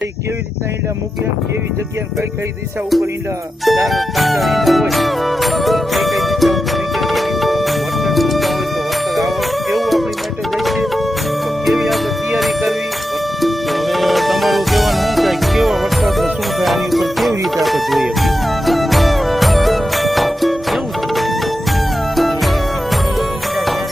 કેવી રીતના ઈંડા મૂક્યા કેવી જગ્યા કઈ કઈ દિશા ઉપર ઈંડા હોય.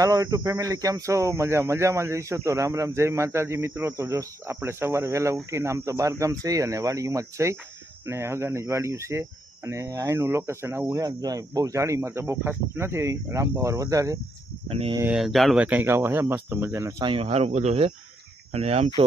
ચાલો, યુટ્યુબ ફેમિલી, કેમ છો? મજા, મજામાં જઈશું તો રામ રામ, જય માતાજી મિત્રો. તો જો આપણે સવારે વહેલા ઉઠીને આમ તો બારગામ છે અને વાડીમાં જ છે અને હગાની જ વાડીયું છે અને અહીંનું લોકેશન આવું છે. બહુ જાળીમાં તો બહુ ખાસ નથી રામબાવર વધારે. અને જાળવા કંઈક આવા છે, મસ્ત મજાના, સાંયો સારો બધો છે. અને આમ તો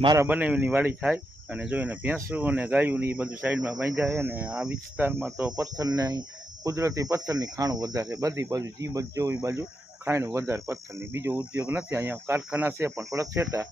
મારા બનેવીની વાડી થાય અને જોઈને ભેંસું અને ગાયું ને એ બધું સાઈડમાં બાંધ્યા છે અને આ વિસ્તારમાં તો પથ્થરને કુદરતી પથ્થરની ખાણું વધારે. બધી બાજુ જી બાજુ જો એ બાજુ ખાણું વધારે પથ્થરની. બીજો ઉદ્યોગ નથી, અહીંયા કારખાના છે પણ થોડાક છેટા.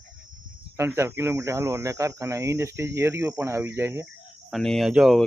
ત્રણ ચાર કિલોમીટર હાલો એટલે કારખાના ઇન્ડસ્ટ્રી એરિયો પણ આવી જાય છે. અને જો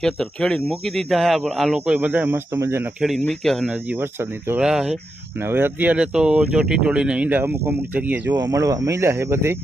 ખેતર ખેડીને મૂકી દીધા છે, આ- લોકોએ બધા મસ્ત મજાના ખેડીને મૂક્યા અને હજી વરસાદની તો રાહ છે. અને હવે અત્યારે તો જો ટીટોળીને ઈંડા અમુક અમુક જગ્યાએ જોવા મળવા મળ્યા છે બધે.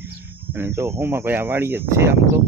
અને જો હોમાભાઈ આ વાડી જ છે આમ તો.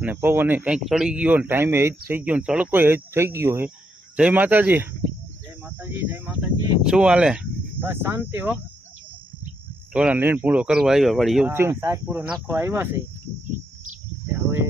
અને પવને કંઈક ચડી ગયો ને ટાઈમે એ જ થઈ ગયો ને તડકો એ જ થઈ ગયો છે. જય માતાજી. જય માતાજી જય માતાજી. શું હાલે? બસ શાંતિ હો. થોડા નીણ પૂરો કરવા આવ્યા વાળી એવું થયું? સાત પૂરો નાખવા આવ્યા છે. હવે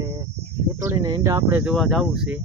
ટીટોળીને ઈંડા આપણે જોવા જવું છે.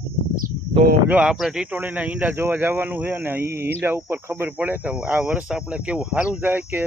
તો જો આપણે ટીટોળીના ઈંડા જોવા જવાનું છે અને એ ઈંડા ઉપર ખબર પડે કે આ વર્ષ આપણે કેવું સારું જાય કે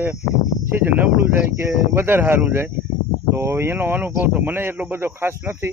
છે જે નબળું જાય કે વધારે સારું જાય? તો એનો અનુભવ તો મને એટલો બધો ખાસ નથી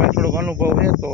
પણ થોડોક અનુભવ છે તો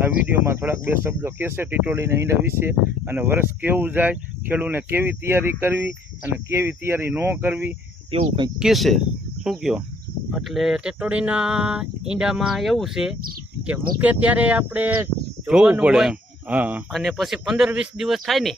આ વિડીયોમાં થોડાક બે શબ્દો કહેશે ટીટોળીના ઈંડા વિશે અને વર્ષ કેવું જાય ખેડૂને કેવી તૈયારી કરવી અને કેવી તૈયારી ન કરવી એવું કંઈક કહેશે. શું કહો એટલે ટેટોડીના ઈંડામાં એવું છે કે મૂકે ત્યારે આપણે જોવું પડે અને પછી પંદર વીસ દિવસ થાય ને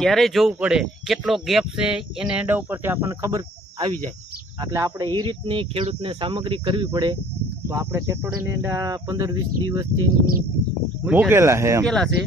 ત્યારે જોવું પડે કેટલો ગેપ છે એને ઈંડા ઉપરથી આપણને ખબર આવી જાય. એટલે આપણે એ રીતની ખેડૂતને સામગ્રી કરવી પડે તો આપણે ટેટોડીના ઈંડા પંદર વીસ દિવસથી મૂકેલા છે મૂકેલા છે.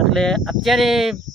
એટલે અત્યારે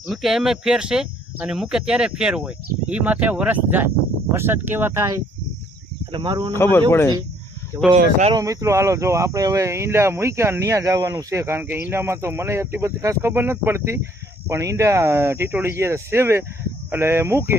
મૂકે એમાં ફેર છે અને મૂકે ત્યારે ફેર હોય. એ માથે વરસ જાય. વરસાદ કેવા થાય? એટલે મારું ખબર પડે. તો સારો મિત્રો હાલો જો આપણે હવે ઈંડા મૂક્યા ન્યા જવાનું છે કારણ કે ઈંડામાં તો મને એટલી બધી ખાસ ખબર નથી પડતી. પણ ઈંડા ટીટોળી જ્યારે સેવે એટલે મૂકે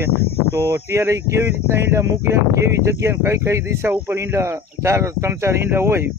તો ત્યારે કેવી રીતના ઈંડા મૂકીએ કેવી જગ્યાને કઈ કઈ દિશા ઉપર ઈંડા, ચાર, ત્રણ, ચાર ઈંડા હોય,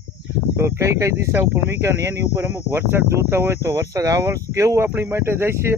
તો કઈ કઈ દિશા ઉપર મૂક્યા ને એની ઉપર અમુક વરસાદ જોતા હોય તો વરસાદ આ વર્ષ કેવું આપણી માટે જાય છે?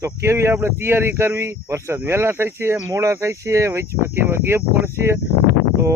તો કેવી આપણે તૈયારી કરવી? વરસાદ વહેલા થાય છે, મોડા થાય છે વચમાં કેવા ગેપ પડશે? તો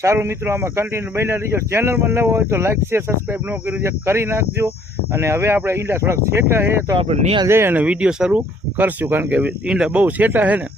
સારું મિત્રો, આમાં કન્ટિન્યુ બન્યા રહીજો. ચેનલમાં નવો હોય તો લાઈક શેર સબસ્ક્રાઈબ ન કર્યું છે કરી નાખજો. અને હવે આપણે ઈંડા થોડાક છેટા છે, તો આપણે ત્યાં જઈ અને વીડિયો શરૂ કરશું. કારણ કે ઈંડા બહુ છેટા છે ને.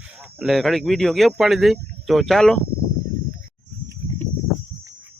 એટલે ઘડીક વીડિયો ગેપ પાડી દઈ. તો ચાલો.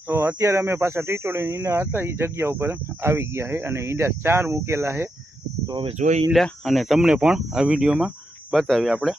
તો અત્યારે અમે પાછા ટીચોડી ઈંડા હતા એ જગ્યા ઉપર આવી ગયા છે અને ઈંડા ચાર મૂકેલા છે. તો હવે જોઈ ઈંડા અને તમને પણ આ વિડીયોમાં બતાવી આપણે.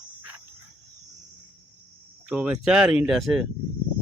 તો હવે ચાર ઈંડા છે.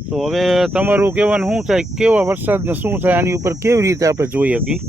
તો હવે તમારું કહેવાનું શું થાય, કેવા વરસાદને શું થાય, આની ઉપર કેવી રીતે આપણે જોઈ શકીએ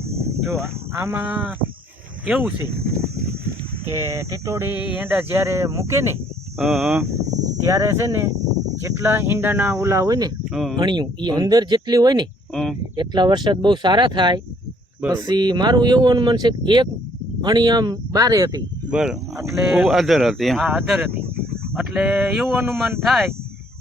જો, આમાં એવું છે કે ટીટોડી ઈંડા જ્યારે મૂકે ને ત્યારે છે ને જેટલા ઈંડાના ઓલા હોય ને અણિયું એ અંદર જેટલી હોય ને એટલા વરસાદ બહુ સારા થાય. પછી મારું એવું અનુમાન છે કે એક અણી આમ બારે હતી. એટલે- બહુ હતી હા અધર હતી. એટલે એવું અનુમાન થાય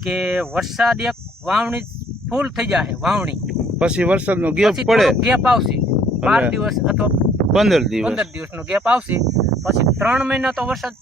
કે વરસાદ એક વાવણી ફૂલ થઈ જાય વાવણી. પછી વરસાદનો ગેપ પડે. ગેપ આવશે. બાર દિવસ અથવા પંદર દિવસ. પંદર દિવસનો ગેપ આવશે. પછી ત્રણ મહિના તો વરસાદ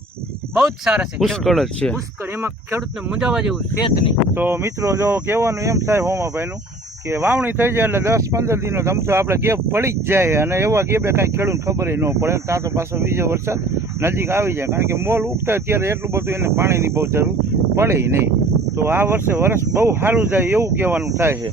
બહુ જ સારા છે પુષ્કળ જ છે. પુષ્કળ એમાં ખેડૂતને મુંજાવા જેવું છે જ નહીં. તો મિત્રો જો કહેવાનું એમ થાય હોમાભાઈનું કે વાવણી થઈ જાય એટલે દસ પંદર દિનનો ધમતો આપણે ગેપ પડી જ જાય અને એવા ગેપે કાંઈ ખેડૂત ખબર ન પડે. ત્યાં તો પાછો બીજો વરસાદ નજીક આવી જાય. કારણ કે મોલ ઉગતા ત્યારે એટલું બધું એને પાણીની બહુ જરૂર પડે નહીં. તો આ વર્ષે વરસ બહુ સારું જાય એવું કહેવાનું થાય છે.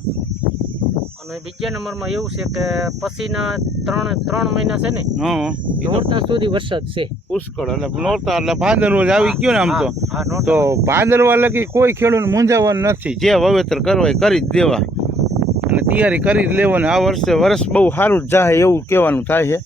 અને બીજા નંબરમાં એવું છે કે પછીના ત્રણ ત્રણ મહિના છે ને નોરતા સુધી વરસાદ છે. પુષ્કળ એટલે નોરતા એટલે ભાદરવો જ આવી ગયો ને આમ તો. તો ભાદરવા લગી કોઈ ખેડૂત મૂંઝાવાનું નથી. જે વાવેતર કરવા એ કરી જ દેવા. અને તૈયારી કરી જ લેવાની. આ વર્ષે વર્ષ બહુ સારું જ જાય એવું કહેવાનું થાય છે.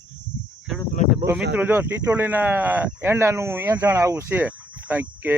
તો મિત્રો જો ટીચોળીના એંડાનું એંધાણ આવું છે કાંઈક કે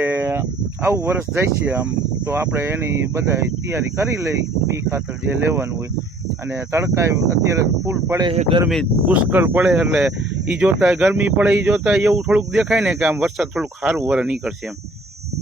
આવું વર્ષ જાય છે આમ તો આપણે એની બધા તૈયારી કરી લઈ બી ખાતર જે લેવાનું હોય. અને તડકાય અત્યારે ફૂલ પડે છે ગરમી પુષ્કળ પડે એટલે એ જોતા ગરમી પડે એ જોતા એવું થોડુંક દેખાય ને કે આમ વરસાદ થોડુંક સારું વર નીકળશે એમ.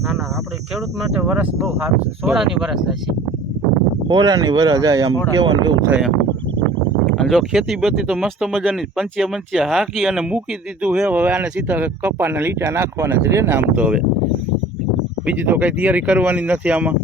ના ના આપણે ખેડૂત માટે વરસ બહુ સારું છે. સોળાની વરસ થાય છે. હોરાની વરસ જાય આમ. કહેવાનું એવું થાય એમ. જો ખેતી બેતી તો મસ્ત મજાની પંચિયા પંચિયા હાકી અને મૂકી દીધું હે. હવે આને સીધા કપાના લીટા નાખવાના જ રે ને આમ તો હવે. બીજી તો કઈ તૈયારી કરવાની નથી આમાં.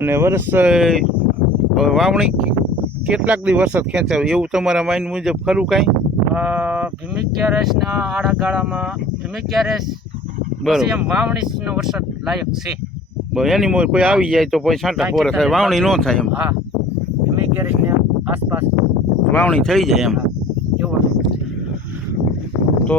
અને વરસ હવે વાવણી કેટલાક દી વરસાદ ખેંચાવે એવું તમારા માઇન્ડ મુજબ ખરું કાંઈ? ભીમિક્યારેસના આડા ગાળામાં ભીમિક્યારેસ બરોબર. એમ વાવણીનો વરસાદ લાયક છે. એની મોર કોઈ આવી જાય તો કોઈ છાંટા પોરા થાય. વાવણી ન થાય એમ. હા. ભીમિક્યારેસની આસપાસ વાવણી થઈ જાય એમ. તો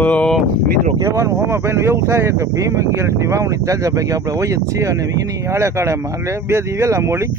મિત્રો કહેવાનું હોમાં ભાઈનું એવું થાય કે ભીમ ગેરસની વાવણી જાજા ભાગી આપણે હોય જ છીએ અને એની આળે કાળામાં એટલે બે દી વહેલા મોડી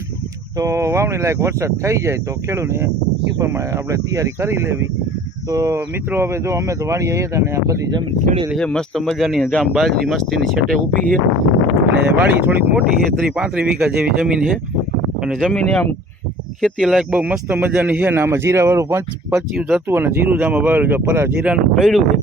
તો વાવણી લાયક વરસાદ થઈ જાય તો ખેડૂતને એ પ્રમાણે આપણે તૈયારી કરી લેવી. તો મિત્રો હવે જો અમે તો આવ્યા હતા ને આ બધી જમીન ખેડેલી છે, મસ્ત મજાની જામ બાજરી મસ્તીની છેટે ઊભી છે. અને વાડી થોડીક મોટી છે ત્રીસ પાંત્રીસ વીઘા જેવી જમીન છે. અને જમીન આમ ખેતી લાયક બહુ મસ્ત મજાની છે ને આમાં જીરાવાળું પંચ પચ્યું જતું અને જીરું જ આમાં વાવેલું છે. પરા જીરાનું પડ્યું છે.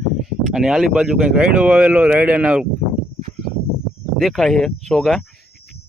અને આલી બાજુ કંઈક રાયડો વાવેલો રાયડાના દેખાય છે સોગા.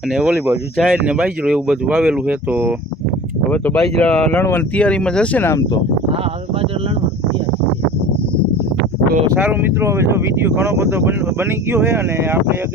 અને ઓલી બાજુ જાહેર ને બાજરો એવું બધું વાવેલું છે. તો હવે તો બાજરા લણવાની તૈયારીમાં જ હશે ને આમ તો? હા હવે બાજરા લણવાનું તૈયાર તો સારો મિત્રો હવે જો વીડિયો ઘણો બધો બની ગયો છે અને આપણે એક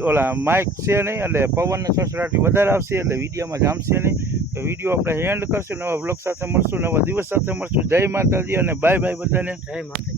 ઓલા માઇક છે નહીં, એટલે પવનને સસરાટી વધારે આવશે, એટલે વિડીયોમાં જામશે નહીં. તો વીડિયો આપણે હેન્ડ કરશું, નવા બ્લોગ સાથે મળશું, નવા દિવસ સાથે મળશું. જય માતાજી અને બાય બાય બધાને. જય માતાજી.